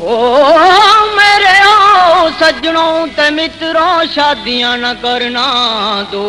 ओ मेरे ओ सज्जनों ते मित्रों, शादियाँ न करना दो।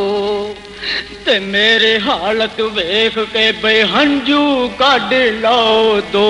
ते मेरे हालत वेख के बेहंजू कड लो दो।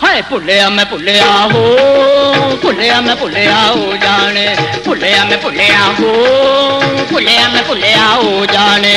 हाय भुलिया मैं भुलिया हो भुलिया मैं भुलिया हो जाने भुलिया मैं भुलिया हो। भुलिया मैं भुलिया हो जाने।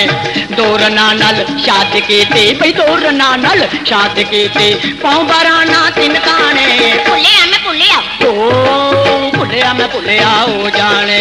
दोरना नल शाद की थी भाई दोरना नल शाद की थी पाँव बराना तिनकाने भुलिया मैं भुलिया ओ भुलिया मैं भुलिया हो जाने।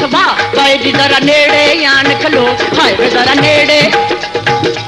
सड़के हों छबा बैठ जरा नेड़े यान खलो हाय जरा नेड़े।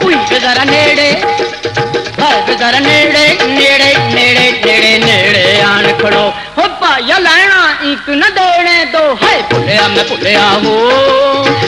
वे जरा नेड़े। जरा नेड़े नेड़े नेड़े नेड़े नेड़े आन खड़ो हो पाया लेना एक न देने दो। हाय, भुलिया मैं भुलिया हो।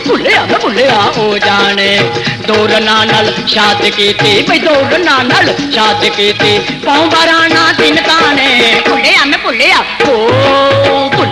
भुलिया मैं भुलिया हो जाने। दौर नानल शादी की थी भाई दौर नानल शादी की थी पाँव बराना दिन काने भुलिया मैं भुलिया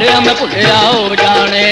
ओ भुलिया मैं भुलिया हो जाने।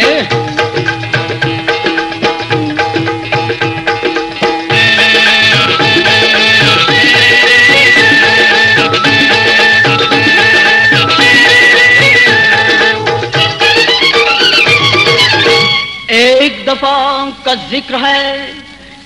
एक दफ़ा का ज़िक्र है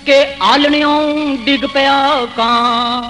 के आलनियों डिग पया कां,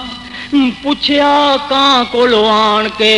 पुछया कां कोलो आन के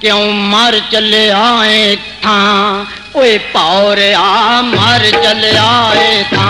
क्यों मर चले आए था ओए पौरे आ मर चले आए था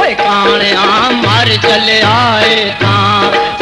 ओए काने आ मर चले आए था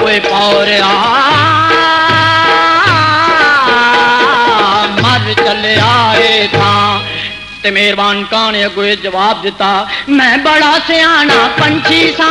ओए पौरे आ मर चले आए था ते मेहरबान काने अगोए जवाब दिता, मैं बड़ा सियाना पंछी सा।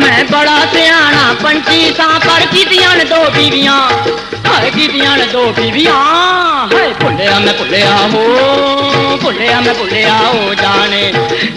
मैं बड़ा सियाना पंछी सा पर कीतियाँ दो बीवियाँ। हाय कीतियाँ दो बीवियाँ। हाय भुलिया मैं भुलिया हो भुलिया मैं भुलिया हो जाने।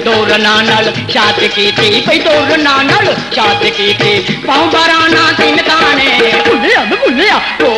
दौर नानल शादी की थी भाई दौर नानल शादी की थी पाँव बराना तीन। काने भुलिया मैं भुलिया ओ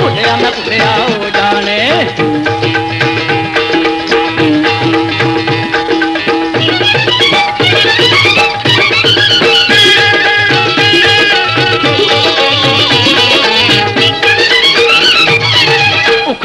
भुलिया मैं भुलिया हो जाने।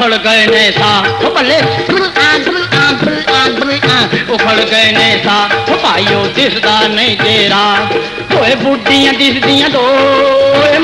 उखड़ गए नैसा हो बल्ले उखड़ गए नैसा हो भाइयो दिसदा नहीं तेरा। ओए बुढ़ियाँ दिसदियाँ दो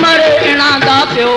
मरे इना दा प्यो।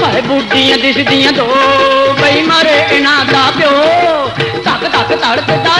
भाई बुढ़ियाँ दिसदियाँ दो बई मरे इना दा प्यो। तक तक तड़पदा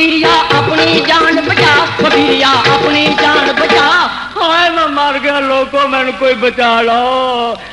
फकीरिया अपनी जान बचा फकीरिया अपनी जान बचा। हाय, मैं मर गया, लोगों, मैंने कोई बचा लो।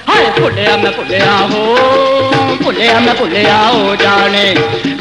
हाय, भुलिया मैं भुलिया हो, भुलिया मैं भुलिया हो जाने।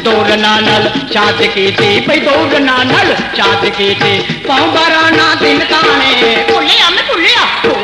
दौड़ नानल शादी की थी, भाई दौड़ नानल शादी की थी। पाँव बराना दिन काने भुलिया मैं भुलिया ओ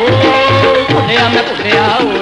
भुलिया मैं भुलिया हो